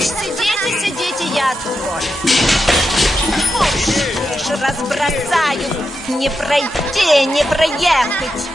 Сидите, сидите, я открою. Уж разбросаю. Не пройти, не проехать.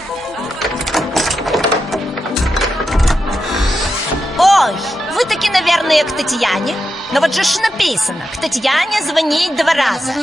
Ой, вы таки, наверное, к Татьяне. Но вот же ж написано, к Татьяне звонить два раза.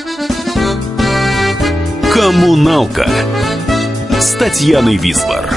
Коммуналка с Татьяной Висбор.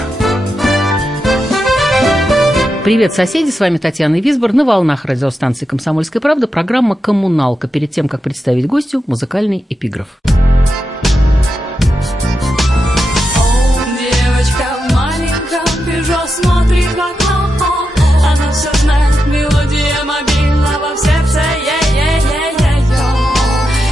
Привет, соседи, с вами Татьяна Висбор на волнах радиостанции «Комсомольская правда» программа «Коммуналка». Перед тем, как представить гостю, музыкальный эпиграф. Девочка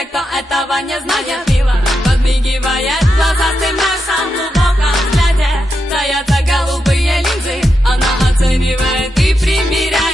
те, кто этого не знает Мило подмигивает глазастым носом глубоком взгляде таятся голубые линзы Она оценивает и примеряет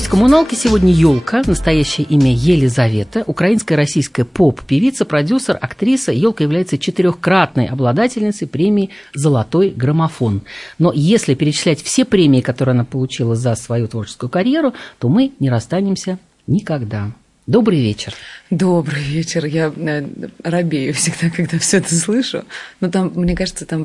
Гость коммуналки сегодня Елка, настоящее имя Елизавета, украинская российская поп-певица, продюсер, актриса. Елка является четырехкратной обладательницей премии «Золотой граммофон». Но если перечислять все премии, которые она получила за свою творческую карьеру, то мы не расстанемся никогда. Добрый вечер. Добрый вечер. Я э, робею всегда, когда все это слышу. Но там, мне кажется, там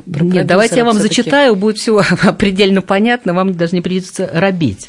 про Нет, давайте я вам зачитаю, будет все предельно понятно, вам даже не придется робить.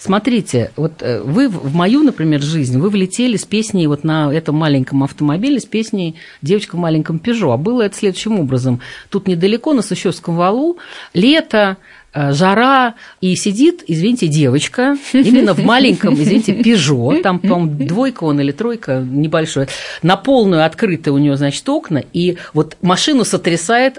Смотрите, вот э, вы в мою, например, жизнь, вы влетели с песней вот на этом маленьком автомобиле, с песней «Девочка в маленьком Пежо». А было это следующим образом. Тут недалеко, на Сущевском валу, лето, э, жара, и сидит, извините, девочка, именно в маленьком, извините, Пежо, там, по-моему, двойка он или тройка, небольшой, на полную открытые у нее, значит, окна, и вот машину сотрясает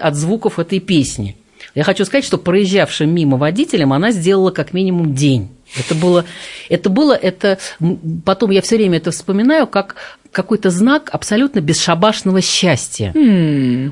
от звуков этой песни. Я хочу сказать, что проезжавшим мимо водителям она сделала как минимум день. Это было, это было, это потом я все время это вспоминаю как какой-то знак абсолютно бесшабашного счастья.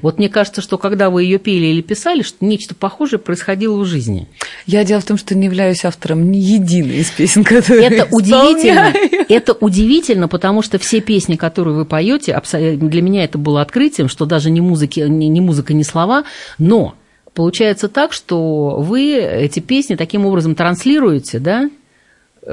Вот мне кажется, что когда вы ее пели или писали, что нечто похожее происходило в жизни. Я дело в том, что не являюсь автором ни единой из песен, которые Это удивительно. Это удивительно, потому что все песни, которые вы поете, для меня это было открытием, что даже не, музыки, не музыка, не слова, но получается так, что вы эти песни таким образом транслируете, да,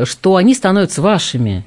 что они становятся вашими.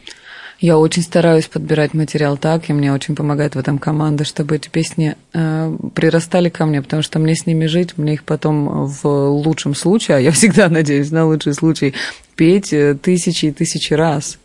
Я очень стараюсь подбирать материал так, и мне очень помогает в этом команда, чтобы эти песни э, прирастали ко мне, потому что мне с ними жить, мне их потом в лучшем случае, а я всегда надеюсь на лучший случай, петь э, тысячи и тысячи раз.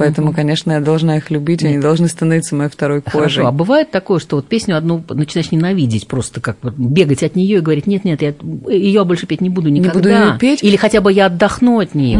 Поэтому, конечно, я должна их любить, они должны становиться моей второй кожей. Хорошо, а бывает такое, что вот песню одну начинаешь ненавидеть, просто как бегать от нее и говорить, нет, нет, я ее больше петь не буду Не никогда. буду её петь? Или хотя бы я отдохну от нее.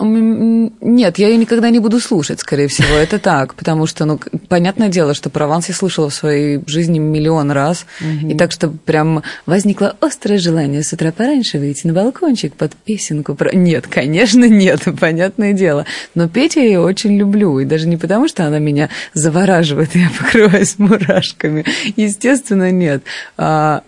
Нет, я ее никогда не буду слушать, скорее всего, это так, потому что, ну, понятное дело, что Прованс я слышала в своей жизни миллион раз, и так что прям возникло острое желание с утра пораньше выйти на балкончик под песенку про... Нет, конечно, нет, понятное дело, но петь я ее очень люблю, и даже не потому, что она меня завораживает, я покрываюсь мурашками, естественно, нет. А,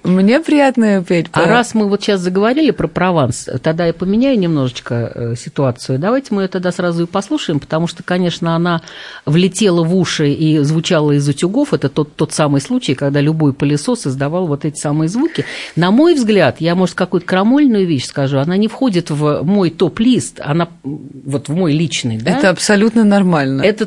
мне приятно её петь. А по- раз мы вот сейчас заговорили про Прованс, тогда я поменяю немножечко э, ситуацию, Давайте мы ее тогда сразу и послушаем, потому что, конечно, она влетела в уши и звучала из утюгов. Это тот, тот самый случай, когда любой пылесос издавал вот эти самые звуки. На мой взгляд, я, может, какую-то крамольную вещь скажу, она не входит в мой топ-лист, она вот в мой личный, да? Это абсолютно нормально. Это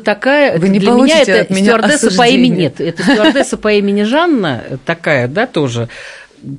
такая... Вы не для меня это от меня стюардесса по имени... Нет, это стюардесса по имени Жанна такая, да, тоже,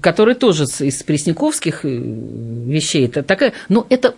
которая тоже из Пресняковских э, вещей. Это такая... Но это...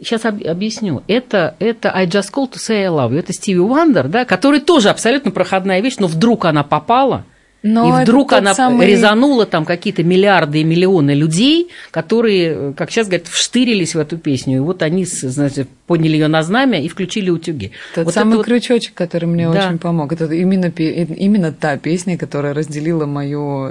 Сейчас объясню. Это, это I just call to say I love you. Это Стиви Уандер, да, который тоже абсолютно проходная вещь, но вдруг она попала, Но и вдруг она самый- резанула там какие-то миллиарды и миллионы людей, которые, как сейчас говорят, вштырились в эту песню. И вот они, значит, подняли ее на знамя и включили утюги. Тот вот самый вот- крючочек, который мне Да. очень помог. Это именно, пе- именно та песня, которая разделила мою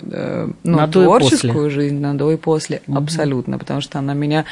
э, ну, На творческую жизнь на до и после. Абсолютно. Потому что она меня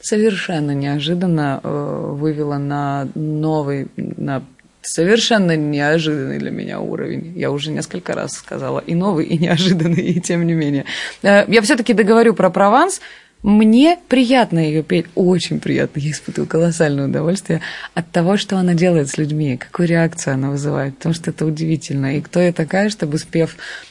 совершенно неожиданно э, вывела на новый, на совершенно неожиданный для меня уровень. Я уже несколько раз сказала и новый, и неожиданный, и тем не менее. Э, Я все-таки договорю про Прованс. Мне приятно ее петь, очень приятно. Я испытываю колоссальное удовольствие от того, что она делает с людьми, какую реакцию она вызывает, потому что это удивительно. И кто я такая, чтобы спев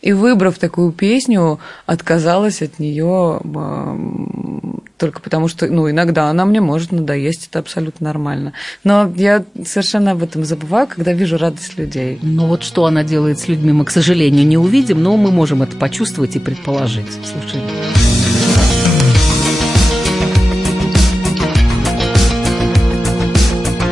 и выбрав такую песню, отказалась от нее только потому, что, ну, иногда она мне может надоесть, это абсолютно нормально. Но я совершенно об этом забываю, когда вижу радость людей. Ну вот что она делает с людьми, мы, к сожалению, не увидим, но мы можем это почувствовать и предположить. Слушаем.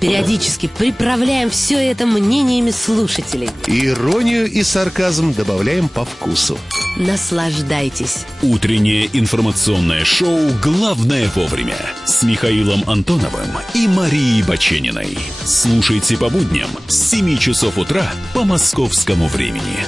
Периодически приправляем все это мнениями слушателей. Иронию и сарказм добавляем по вкусу. Наслаждайтесь. Утреннее информационное шоу «Главное вовремя» с Михаилом Антоновым и Марией Бачениной. Слушайте по будням с 7 часов утра по московскому времени.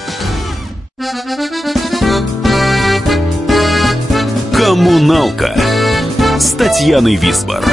«Коммуналка» с Татьяной Висбор.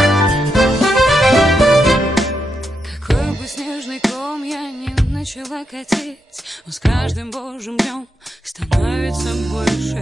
Начала катить, Он с каждым божьим днем становится больше.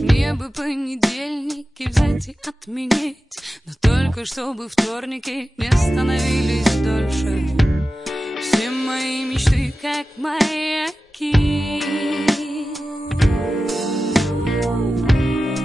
Мне бы понедельники взять и отменить, Но только чтобы вторники не становились дольше. Все мои мечты как маяки.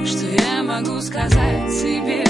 Что я могу сказать себе?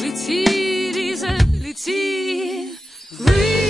Лети, Лиза, лети Выше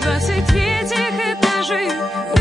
двадцать третьих этажей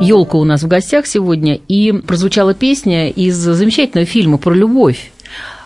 Елка у нас в гостях сегодня, и прозвучала песня из замечательного фильма про любовь.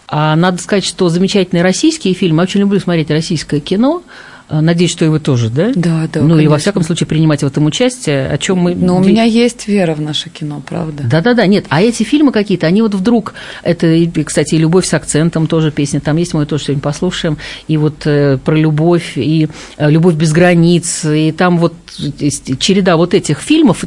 А надо сказать, что замечательные российские фильмы, я очень люблю смотреть российское кино. А, Надеюсь, что и вы тоже, да? Да, да, Ну, или во конечно. всяком случае принимать в этом участие, о чем мы... Но у меня есть вера в наше кино, правда. Да-да-да, нет, а эти фильмы какие-то, они вот вдруг, это, и, кстати, и «Любовь с акцентом» тоже песня, там есть, мы ее тоже сегодня послушаем, и вот э, про любовь, и э, «Любовь без границ», и там вот есть череда вот этих фильмов, и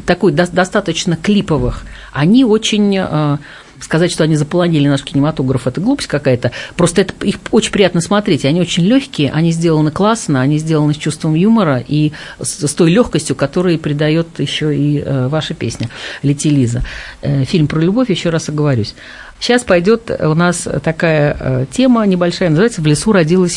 такой до- достаточно клиповых, они очень... э, Сказать, что они заполонили наш кинематограф, это глупость какая-то. Просто это, их очень приятно смотреть. Они очень легкие, они сделаны классно, они сделаны с чувством юмора и с, с той легкостью, которую придает еще и э, ваша песня «Лети, Лиза». Э, фильм про любовь, еще раз оговорюсь. Сейчас пойдет у нас такая э, тема небольшая, называется «В лесу родилась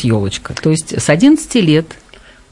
елочка». То есть с 11 лет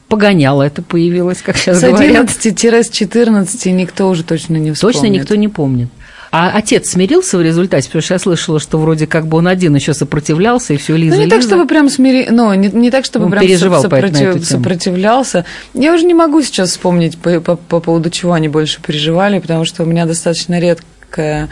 погоняла это появилось, как сейчас С говорят. 11 с 14 никто уже точно не вспомнит. Точно никто не помнит. А отец смирился в результате, потому что я слышала, что вроде как бы он один еще сопротивлялся, и все Лиза, Ну, не так, Лиза. чтобы прям смири... Ну, не, не так, чтобы Он прям переживал со- по- на эту тему. сопротивлялся. Я уже не могу сейчас вспомнить, по, по- по поводу чего они больше переживали, потому что у меня достаточно редкая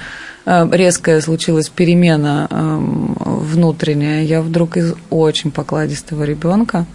э, резкая случилась перемена эм, внутренняя. Я вдруг из очень покладистого ребенка,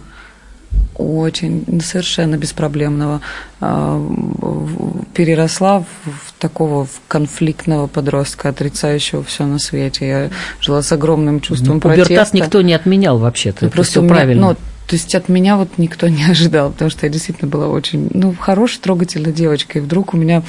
очень совершенно беспроблемного, э, в- переросла в, в такого в конфликтного подростка, отрицающего все на свете. Я жила с огромным чувством Ну, протеста. Пубертат никто не отменял вообще-то. Ну, просто все меня- правильно. ну, то есть от меня вот никто не ожидал, потому что я действительно была очень, ну, хорошей, трогательной девочкой. И вдруг у меня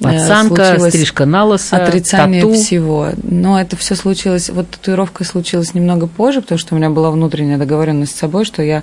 э, Пацанка, случилось стрижка на лысо, отрицание тату. всего. Но это все случилось, вот татуировка случилась немного позже, потому что у меня была внутренняя договоренность с собой, что я э,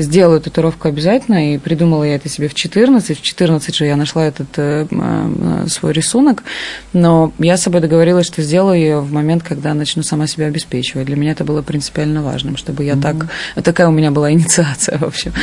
сделаю татуировку обязательно, и придумала я это себе в 14. В 14 же я нашла этот э, э, свой рисунок, но я с собой договорилась, что сделаю ее в момент, когда начну сама себя обеспечивать. Для меня это было принципиально важным, чтобы я так... Такая у меня была инициация, в общем.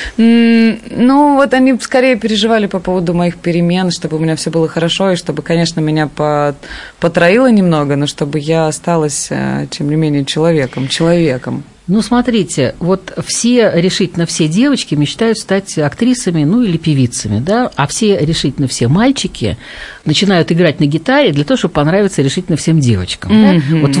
Ну, вот они скорее переживали по поводу моих перемен, чтобы у меня все было хорошо, и чтобы, конечно, меня по- потроило немного, но чтобы я осталась, э, тем не менее, человеком, человеком. Ну, смотрите, вот все, решительно все девочки мечтают стать актрисами, ну, или певицами, да, а все, решительно все мальчики начинают играть на гитаре для того, чтобы понравиться решительно всем девочкам. да. Вот в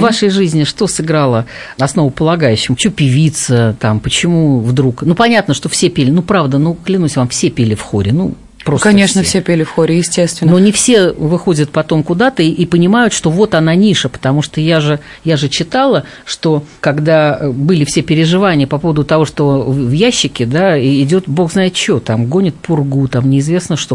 вашей жизни что сыграло основополагающим? Почему певица, там, почему вдруг? Ну, понятно, что все пели, ну, правда, ну, клянусь вам, все пели в хоре, ну, просто Конечно, все пели в хоре, естественно. но не все выходят потом куда-то и, и понимают, что вот она ниша, потому что я же, я же читала, что когда были все переживания по поводу того, что в ящике, да, и идет бог знает что, там гонит пургу, там неизвестно что,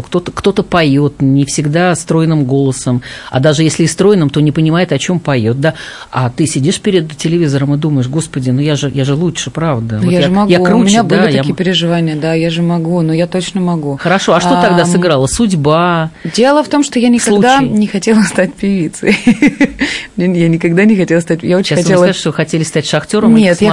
кто-то кто поет, не всегда стройным голосом, а даже если и стройным, то не понимает, о чем поет, да, а ты сидишь перед телевизором и думаешь, господи, ну я же, я же лучше, правда. Ну, Вот я, же могу, у круче, меня были да, я такие переживания, да, я же могу, но я точно могу. Хорошо, а что тогда сыграла? Судьба? Дело в том, что я никогда Случай. не хотела стать певицей. Я никогда не хотела стать... Я очень Сейчас вы хотела... скажете, что хотели стать шахтером Нет, я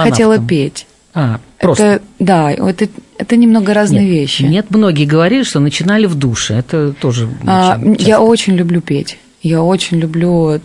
хотела петь. А, просто. Это, да, это, это немного разные нет, вещи. Нет, многие говорили, что начинали в душе. Это тоже А, часто. я очень люблю петь. Я очень люблю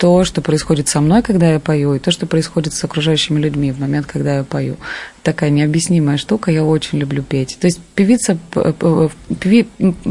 то, что происходит со мной, когда я пою, и то, что происходит с окружающими людьми в момент, когда я пою. Такая необъяснимая штука, я очень люблю петь. То есть певица, певи-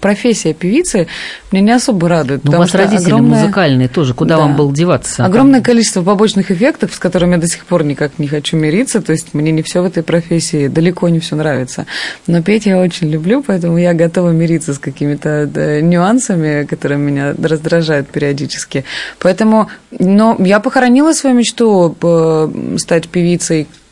профессия певицы меня не особо радует. Ну, у вас родители огромное- музыкальные тоже. Куда Да. вам было деваться? Огромное количество побочных эффектов, с которыми я до сих пор никак не хочу мириться. То есть мне не все в этой профессии, далеко не все нравится. Но петь я очень люблю, поэтому я готова мириться с какими-то нюансами, которые меня раздражают периодически. Поэтому, но я похоронила свою мечту э, стать певицей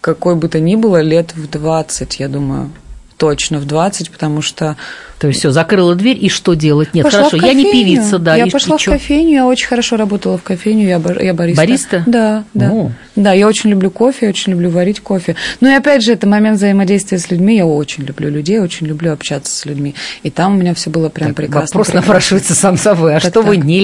какой бы то ни было лет в 20, я думаю. Точно в 20, потому что То есть все, закрыла дверь, и что делать? Нет, Пошла хорошо, я не певица, да. Я и- пошла и в кофейню, я очень хорошо работала в кофейню, я, я бариста. Бариста? Да, да. О. Да, я очень люблю кофе, я очень люблю варить кофе. Ну и опять же, это момент взаимодействия с людьми, я очень люблю людей, очень люблю общаться с людьми. И там у меня все было прям Так, прекрасно. Вопрос прекрасно. напрашивается сам собой. А Так, что вы так. не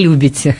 любите?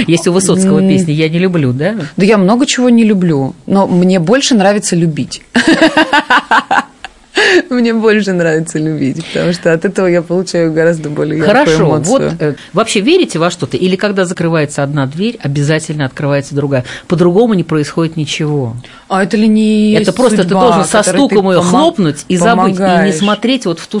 Есть у Высоцкого песни «Я не люблю», да? Да я много чего не люблю, но мне больше нравится любить. Мне больше нравится любить, потому что от этого я получаю гораздо более Хорошо, эмоцию. вот э, вообще верите во что-то? Или когда закрывается одна дверь, обязательно открывается другая? По-другому не происходит ничего. А это ли не это просто ты судьба, должен со стуком ты ее хлопнуть и забыть, и не помогаешь? смотреть вот в ту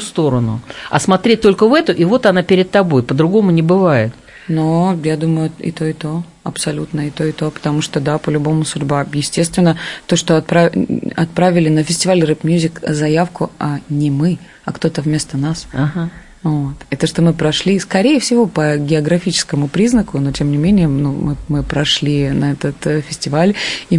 сторону, а смотреть только в эту, и вот она перед тобой. По-другому не бывает. Но я думаю, и то, и то. Абсолютно и то, и то. Потому что, да, по-любому судьба. Естественно, то, что отправ- отправили на фестиваль Rap Music заявку, а не мы, а кто-то вместо нас. Ага. Вот. Это что мы прошли, скорее всего, по географическому признаку, но тем не менее ну, мы, мы прошли на этот э, фестиваль, и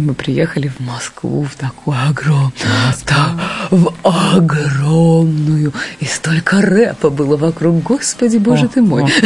мы приехали в Москву, в такую огромную, да, в огромную, и столько рэпа было вокруг, господи, боже О, ты мой.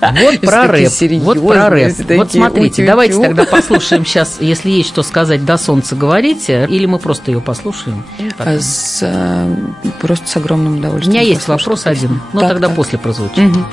Вот про рэп. Вот про рэп. Вот смотрите, давайте тогда послушаем сейчас, если есть что сказать до солнца, говорите, или мы просто ее послушаем. А э, просто с огромным У удовольствием. меня есть вопрос песню. Один, но Так, тогда так. после прозвучит. Мгм.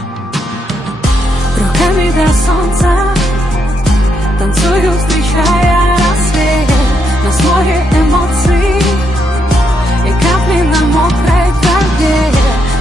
Руками до солнца Танцую, встречая рассвет. На море эмоций И капли на мокрой траве.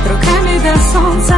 Руками до солнца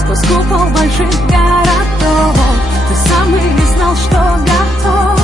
Сквозь купол больших городов. Ты сам и не знал, что готов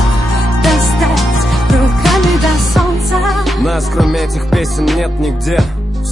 Достать. Руками до солнца. Нас, кроме этих песен, нет нигде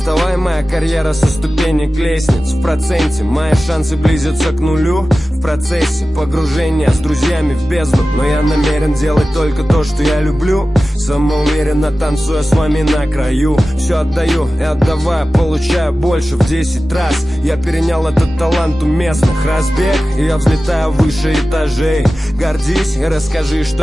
Вставай, моя карьера со ступенек лестниц. В проценте мои шансы близятся к нулю. В процессе погружения с друзьями в бездну. Но я намерен делать только то, что я люблю. Самоуверенно танцуя с вами на краю. Все отдаю и отдавая, получаю больше в 10 раз. Я перенял этот талант у местных. Разбег И я взлетаю выше этажей. Гордись и расскажи, что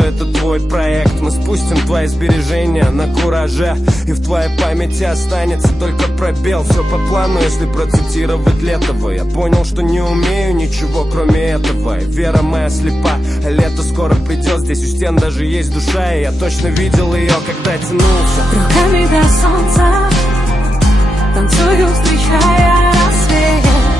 это твой проект. Мы спустим твои сбережения на кураже. И в твоей памяти останется только только пробел Все по плану, если процитировать Летова. Я понял, что не умею ничего, кроме этого. И вера моя слепа, а лето скоро придет Здесь у стен даже есть душа, и я точно видел ее, когда тянулся. Руками до солнца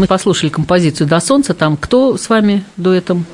Мы послушали композицию «До солнца». Там кто с вами дуэтом?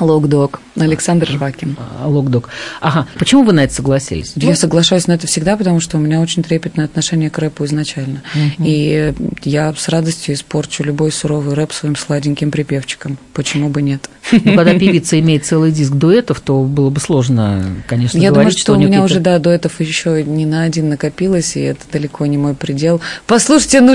Локдог, Александр Жвакин. А, Локдог. Ага. Почему вы на это согласились? Я соглашаюсь на это всегда, потому что у меня очень трепетное отношение к рэпу изначально. И я с радостью испорчу любой суровый рэп своим сладеньким припевчиком. Почему бы нет? Ну, когда певица имеет целый диск дуэтов, то было бы сложно, конечно, Я думаю, говорить, что у меня уже, да, дуэтов еще не на один накопилось, и это далеко не мой предел. Послушайте, ну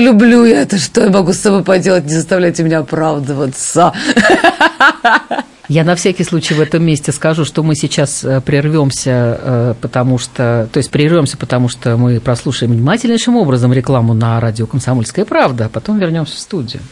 люблю я это, что я могу с собой поделать, не заставляйте меня оправдываться. Я на всякий случай в этом месте скажу, что мы сейчас э, прервемся, э, потому что, то есть прервемся, потому что мы прослушаем внимательнейшим образом рекламу на радио «Комсомольская правда», а потом вернемся в студию.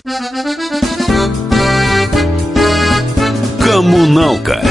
«Коммуналка»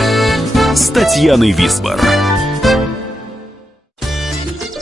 с Татьяной Висбор.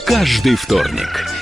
Каждый вторник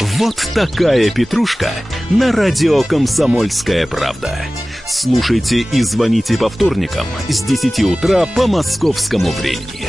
Вот такая петрушка на радио «Комсомольская правда». Слушайте и звоните по вторникам с 10 утра по московскому времени.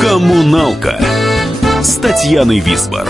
«Коммуналка» с Татьяной Висбор.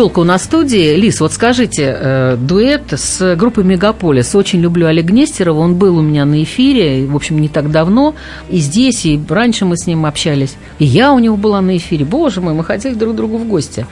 Елка у нас в студии. Лис, вот скажите, э, дуэт с группой Мегаполис. Очень люблю Олега Нестерова. Он был у меня на эфире, в общем, не так давно. И здесь, и раньше мы с ним общались. И я у него была на эфире. Боже мой, мы ходили друг к другу в гости.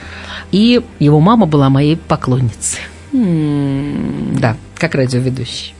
И его мама была моей поклонницей. Да. как радиоведущий.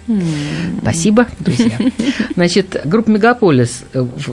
Спасибо, друзья. Значит, группа Мегаполис,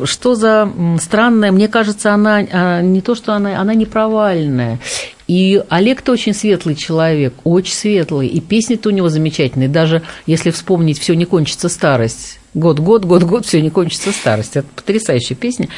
что за странная, мне кажется, она а, не то, что она, она не провальная. И Олег-то очень светлый человек, очень светлый, и песни-то у него замечательные. Даже если вспомнить «Все не кончится старость», год, год, год, год, все не кончится старость. Это потрясающая песня.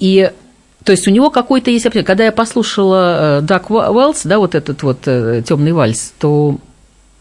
И то есть у него какой-то есть определенный- Когда я послушала Дак Уэллс, да, вот этот вот темный вальс, то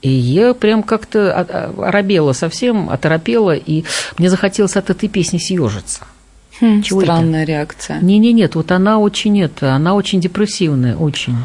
и я прям как-то оробела совсем, оторопела, и мне захотелось от этой песни съежиться. Хм, Чего это? Странная реакция. Не, не, нет, вот она очень это, она очень депрессивная, очень.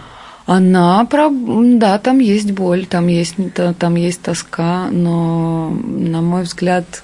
Она, про... да, там есть боль, там есть, та- там есть тоска, но, на мой взгляд,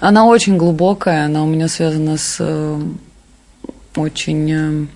она очень глубокая, она у меня связана с э, очень э,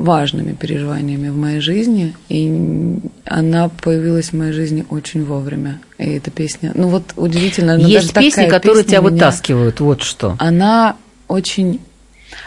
важными переживаниями в моей жизни, и она появилась в моей жизни очень вовремя. И эта песня, ну вот удивительно, она Есть даже песни, такая которые песня тебя меня- вытаскивают, вот что. Она очень,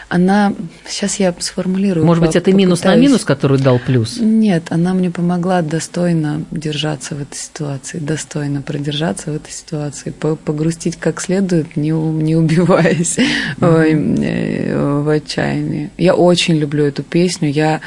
она, сейчас я сформулирую. Может быть, это минус на минус, который дал плюс? Нет, она мне помогла достойно держаться в этой ситуации, достойно продержаться в этой ситуации, по- погрустить как следует, не, не убиваясь э, в отчаянии. Я очень люблю эту песню. Я,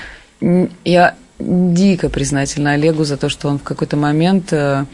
я дико признательна Олегу за то, что он в какой-то момент, э,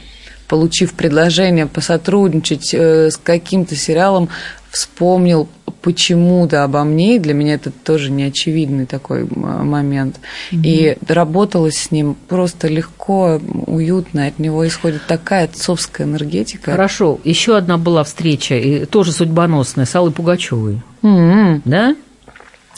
получив предложение посотрудничать э, с каким-то сериалом, вспомнил почему-то обо мне, и для меня это тоже неочевидный такой момент. И работалось с ним просто легко, уютно, от него исходит такая отцовская энергетика. Хорошо, еще одна была встреча, и тоже судьбоносная, с Аллой Пугачевой. М-м. Да?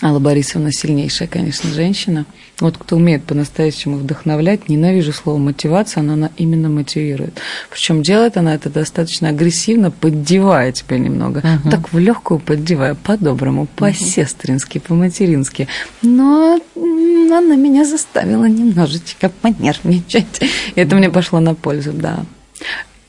Алла Борисовна сильнейшая, конечно, женщина. Вот кто умеет по-настоящему вдохновлять, ненавижу слово мотивация, но она именно мотивирует. Причем делает она это достаточно агрессивно, поддевая тебя немного. Так в легкую поддевая, по-доброму, по-сестрински, по-матерински. Но она меня заставила немножечко понервничать. И это мне пошло на пользу, да.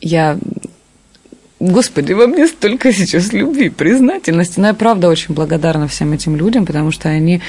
Я Господи, во мне столько сейчас любви, признательности. Но я правда очень благодарна всем этим людям, потому что они,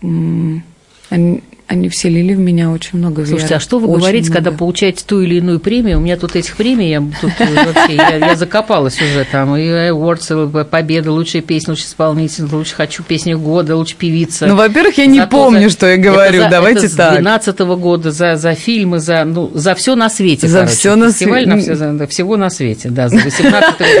они, они вселили в меня очень много веры. Слушайте, а что вы Очень говорите, много. когда получаете ту или иную премию? У меня тут этих премий, я тут э, вообще, я, я закопалась уже там. И Awards, и победа, лучшая песня, лучший исполнитель, лучше хочу песню года, лучше певица. Ну, во-первых, я не За то, помню, за- что я говорю, это за- давайте это так. с 12 года, за, за фильмы, за, ну, за все на свете. За короче. всё на свете. на всё- за- всего на свете, да, за 18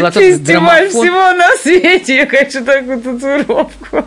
год. Фестиваль всего на свете, я хочу такую татуировку.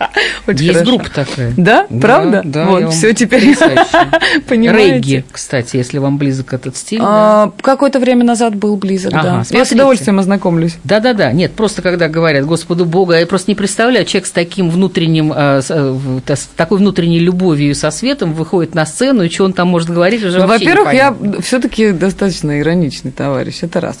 Есть группа такая. Да? Правда? Да, вот, все теперь потрясающе. понимаете. Регги, кстати, если вам близок этот стиль. да. А, Какое-то время назад был близок, Ага, да. Я с смотрите. удовольствием ознакомлюсь. Да-да-да, нет, просто когда говорят Господу Бога, я просто не представляю, человек с таким внутренним, э, с, э, с такой внутренней любовью со светом выходит на сцену, и что он там может говорить, уже Ну, Во-первых, я непонятно. все-таки достаточно ироничный товарищ, это раз.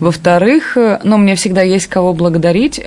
Во-вторых, э, ну, мне всегда есть кого благодарить.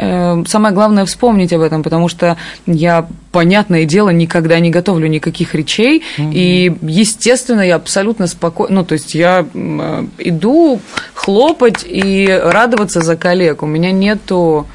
Самое главное вспомнить об этом, потому что я, понятное дело, никогда не готовлю никаких речей, и, естественно, я абсолютно спокойно, ну, то есть я э, иду хлопать и радоваться за коллег. У меня нету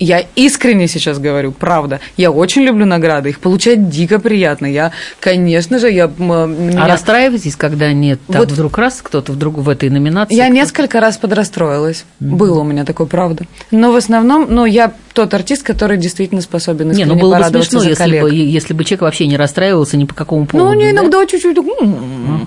я искренне сейчас говорю, правда. Я очень люблю награды, их получать дико приятно. Я, конечно же, я... А меня- расстраиваетесь, когда нет, там Вот- вдруг раз кто-то вдруг в этой номинации? Я несколько раз подрастроилась. Было у меня такое, правда. Но в основном, ну, я тот артист, который действительно способен Не, искренне ну было бы смешно, если бы, если бы человек вообще не расстраивался ни по какому поводу. Ну, не да? иногда чуть-чуть. так, м.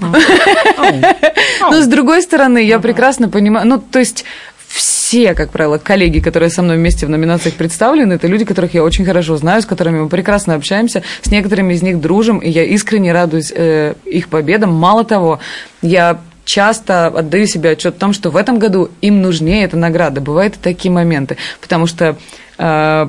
Но с другой стороны, я прекрасно понимаю, ну, то есть все, как правило, коллеги, которые со мной вместе в номинациях представлены, это люди, которых я очень хорошо знаю, с которыми мы прекрасно общаемся, с некоторыми из них дружим, и я искренне радуюсь э, их победам. Мало того, я часто отдаю себе отчет в том, что в этом году им нужнее эта награда. Бывают и такие моменты, потому что э,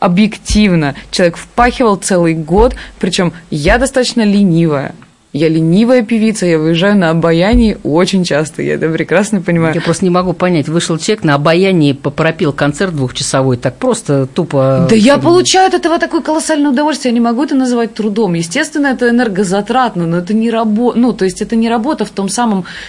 объективно человек впахивал целый год, причем я достаточно ленивая. Я ленивая певица, я выезжаю на обаянии очень часто, я это прекрасно понимаю. Я просто не могу понять, вышел человек на обаянии, пропил концерт двухчасовой, так просто тупо... Да я получаю от этого такое колоссальное удовольствие, я не могу это называть трудом. Естественно, это энергозатратно, но это не работа, ну, то есть это не работа в том самом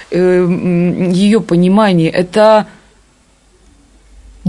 ее понимании, это...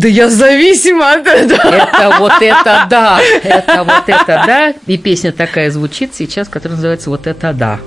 Да я зависима от этого. Это вот это да. Это вот это да. И песня такая звучит сейчас, которая называется «Вот это да».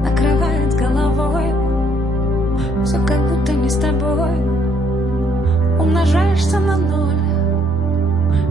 Накрывает головой, все как будто не с тобой. Умножаешься на ноль,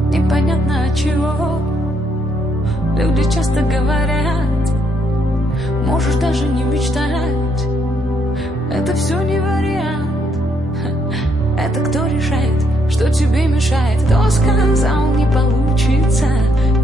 непонятно от чего. Люди часто говорят, можешь даже не мечтать. Это все не вариант, это кто решает что тебе мешает? Кто сказал, не получится?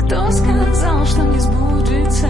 Кто сказал, что не сбудется?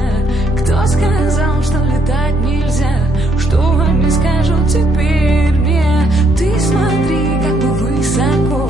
Кто сказал, что летать нельзя? Что они скажут теперь мне? Ты смотри, как мы высоко.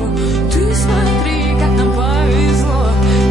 Ты смотри, как нам повезло.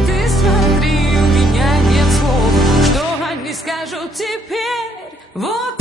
Ты смотри, у меня нет слов. Что они скажут теперь? Вот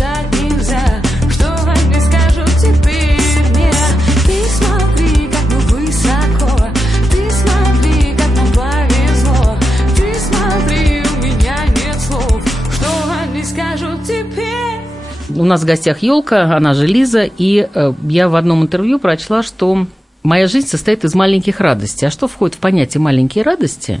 гостях елка, она же Лиза, и э, я в одном интервью прочла, что моя жизнь состоит из маленьких радостей. А что входит в понятие маленькие радости?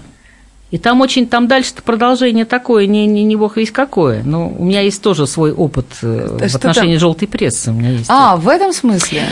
И там очень, там дальше продолжение такое, не, не, не бог весь какое. Но у меня есть тоже свой опыт э, в что отношении там? желтой прессы. У меня есть А, в этом смысле?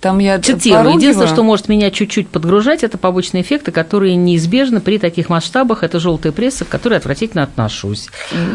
Там я Цитирую. поругиваю. Единственное, что может меня чуть-чуть подгружать, это побочные эффекты, которые неизбежны при таких масштабах. Это желтая пресса, к которой отвратительно отношусь.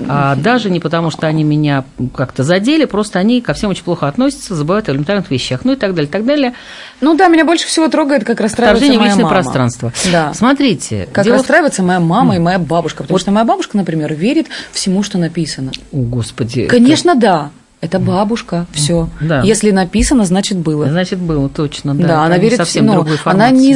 А, даже не потому, что они меня как-то задели, просто они ко всем очень плохо относятся, забывают о элементарных вещах, ну и так далее, так далее. Ну да, меня больше всего трогает, как расстраивается моя личное мама. пространство. Да. Смотрите. Как дело расстраивается моя мама и моя бабушка. Потому что моя бабушка, например, верит всему, что написано. О, Господи. Конечно, да. Это бабушка, все. Да. Если написано, значит было. Значит, было точно, да. Да, она верит совсем ну, другой Она не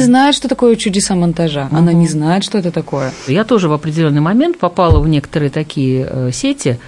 знает, что такое чудеса монтажа. Она не знает, что это такое. Я тоже в определенный момент попала в некоторые такие э, сети,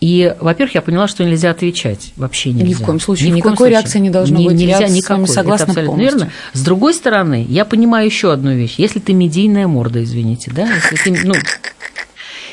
и, во-первых, я поняла, что нельзя отвечать. Вообще нельзя. Ни в коем случае. Ни в коем Никакой случае. реакции не должно Не- быть. Я Нельзя с вами никакой. согласна Это абсолютно полностью. верно. С другой стороны, я понимаю еще одну вещь. Если ты медийная морда, извините, да, если ты, ну,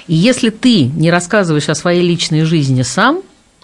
и если ты не рассказываешь о своей личной жизни сам,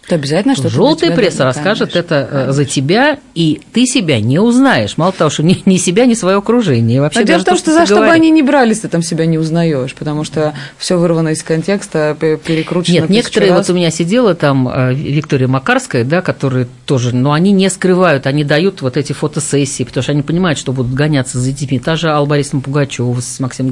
То обязательно что-то тебя пресса дадут, расскажет конечно. это э, за тебя, и ты себя не узнаешь. Мало того, что ни, ни себя, ни свое окружение. И Вообще Но дело в том, то, что ты за что бы они не брались, ты там себя не узнаешь, потому что все вырвано из контекста, перекручено. Нет, некоторые, раз. вот у меня сидела там э, Виктория Макарская, да, которые тоже, но они не скрывают, они дают вот эти фотосессии, потому что они понимают, что будут гоняться за детьми. Та же Алла Борисовна Пугачева с Максимом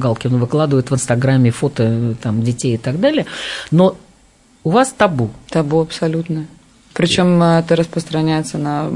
Галкиным выкладывают в Инстаграме фото э, там, детей и так далее. Но у вас табу. Табу абсолютно. Причем это распространяется на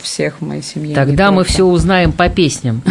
всех моей семье. Тогда мы все узнаем по песням.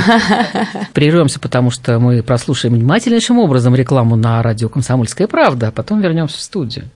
Прервемся, потому что мы прослушаем внимательнейшим образом рекламу на радио «Комсомольская правда», а потом вернемся в студию.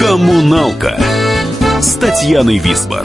«Коммуналка» с Татьяной Висбор.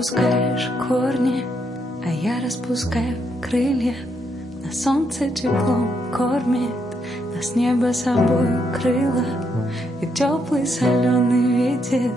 Ты отпускаешь корни, а я распускаю крылья. На солнце теплом кормит, Нас небо собой укрыло И теплый соленый ветер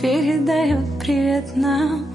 Передает привет нам.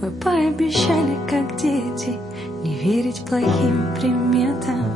Мы пообещали, как дети Не верить плохим приметам.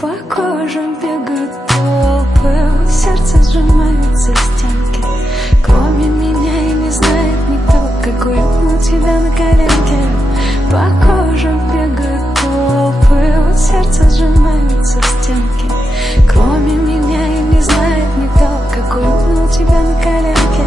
По кожам бегают толпы Сердце сжимаются стенки. Кроме меня и не знает Какой у тебя на коленке По кожам бегают толпы Сердце сжимаются стенки Кроме меня и не знает никто Какой у тебя на коленке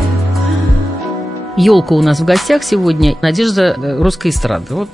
Елка у нас в гостях сегодня. Надежда э, русской эстрады. Вот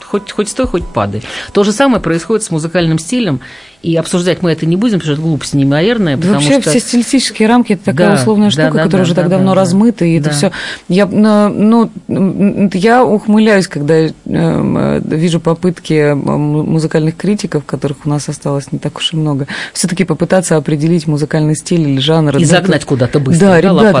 хоть, хоть стой, хоть падай. То же самое происходит с музыкальным стилем. И обсуждать мы это не будем, потому что это глупость неимоверная. Да Потому вообще что... все стилистические рамки это такая Да, условная да, штука, да, которая да, уже да, так да, давно да. размыта, и это Да. все. Я, ну, ну, я ухмыляюсь, когда э, э, вижу попытки э, м- музыкальных критиков, которых у нас осталось не так уж и много, все-таки попытаться определить музыкальный стиль или жанр. И Да, загнать это- куда-то быстро, Да, да, ребят, лопатой?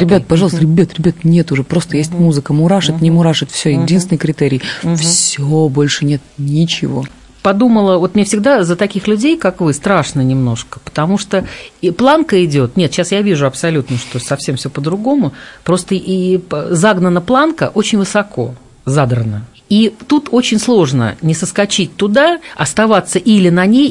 ребят, пожалуйста, ребят, ребят, нет уже, просто есть музыка, мурашит, не мурашит, все, единственный критерий. Все, больше нет ничего. Подумала, вот мне всегда за таких людей, как вы, страшно немножко, потому что и планка идет. Нет, сейчас я вижу абсолютно, что совсем все по-другому. Просто и загнана планка очень высоко, задрана. И тут очень сложно не соскочить туда, оставаться или на ней,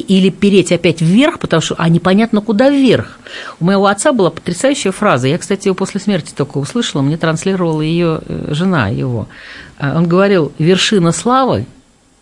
или переть опять вверх, потому что а непонятно куда вверх. У моего отца была потрясающая фраза. Я, кстати, ее после смерти только услышала, мне транслировала ее э, жена его. А, Он говорил: вершина славы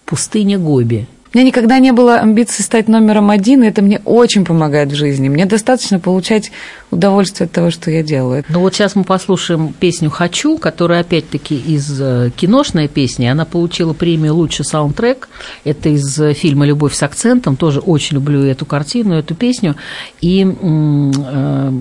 пустыня Гоби. У меня никогда не было амбиций стать номером один, и это мне очень помогает в жизни. Мне достаточно получать удовольствие от того, что я делаю. Ну вот сейчас мы послушаем песню «Хочу», которая опять-таки из э, киношной песни. Она получила премию «Лучший саундтрек». Это из э, фильма «Любовь с акцентом». Тоже очень люблю эту картину, эту песню. И э,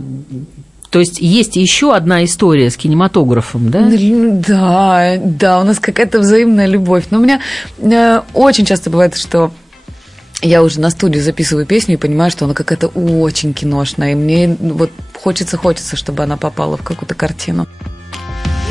то есть есть еще одна история с кинематографом, да? Да, да, у нас какая-то взаимная любовь. Но у меня э, очень часто бывает, что я уже на студии записываю песню и понимаю, что она какая-то очень киношная. И мне вот хочется-хочется, чтобы она попала в какую-то картину.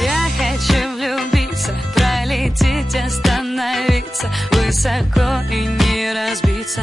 Я хочу влюбиться, пролететь, остановиться Высоко и не разбиться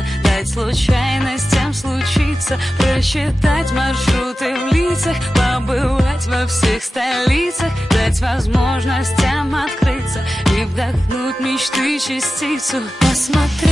случайностям случиться Просчитать маршруты в лицах Побывать во всех столицах Дать возможностям открыться И вдохнуть мечты частицу. Посмотреть,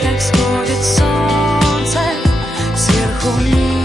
как сходит солнце Сверху вниз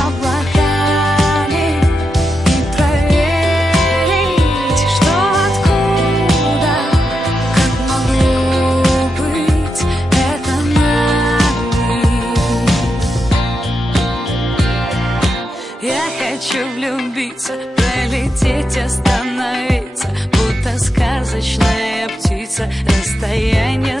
влюбиться, пролететь, остановиться, будто сказочная птица, расстояние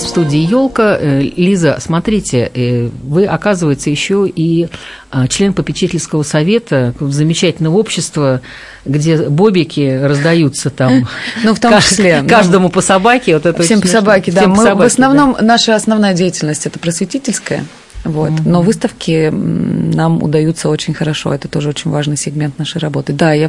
нас в студии елка. Лиза, смотрите, э, вы, оказывается, еще и а, член попечительского совета замечательного общества, где бобики раздаются там. Ну, в том числе. Каждому по собаке. Вот это Всем по собаке, да. Мы в основном, наша основная деятельность – это просветительская. Вот. Но выставки нам удаются очень хорошо. Это тоже очень важный сегмент нашей работы. Да, я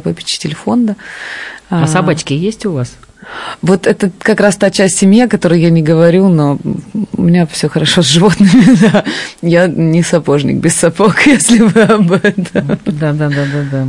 попечитель фонда. да. А собачки есть у вас? Вот это как раз та часть семьи, о которой я не говорю, но у меня все хорошо с животными, да. Я не сапожник без сапог, если вы об этом. Да, да, да, да, да.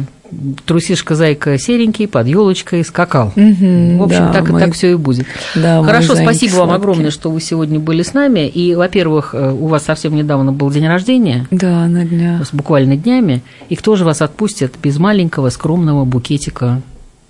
Трусишка зайка серенький, под елочкой скакал. Мгм, В общем, да, так, мой- так все и будет. Да, Хорошо, спасибо вам сладкий. огромное, что вы сегодня были с нами. И, во-первых, э, у вас совсем недавно был день рождения, Да, на дня. с буквально днями. И кто же вас отпустит без маленького скромного букетика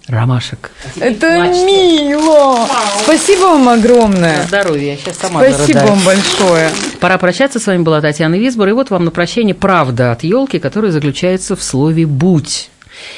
ромашек? Это мило! Спасибо вам огромное. Здоровья, я сейчас сама Спасибо зарыдаю. вам большое. Пора прощаться. С вами была Татьяна Висбор. И вот вам на прощание правда от елки, которая заключается в слове «будь».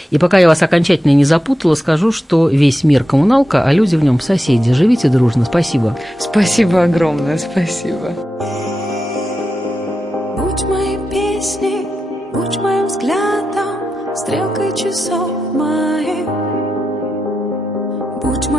И пока я вас окончательно не запутала, скажу, что весь мир коммуналка, а люди в нем соседи. Живите дружно. Спасибо. Спасибо огромное, спасибо. Будь моей песней, будь моим взглядом, стрелкой часов моих.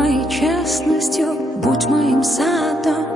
Моей честностью, будь моим садом,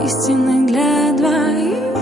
истинной для двоих.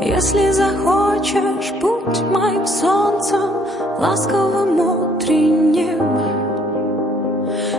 Если захочешь, будь моим солнцем, ласковым утренним.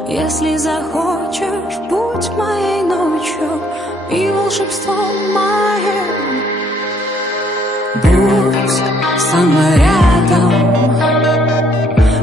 Если захочешь, будь моей ночью и волшебством моим. Будь со мной рядом,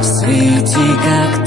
свети, как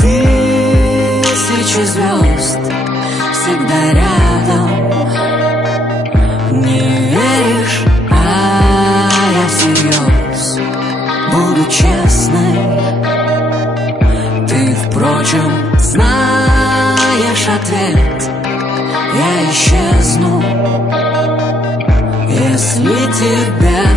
тысячи звезд, всегда рядом.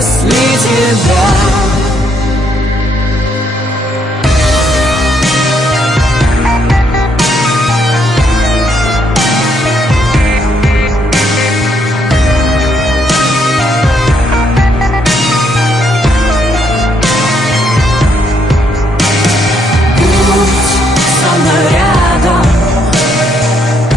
Если тебя Будь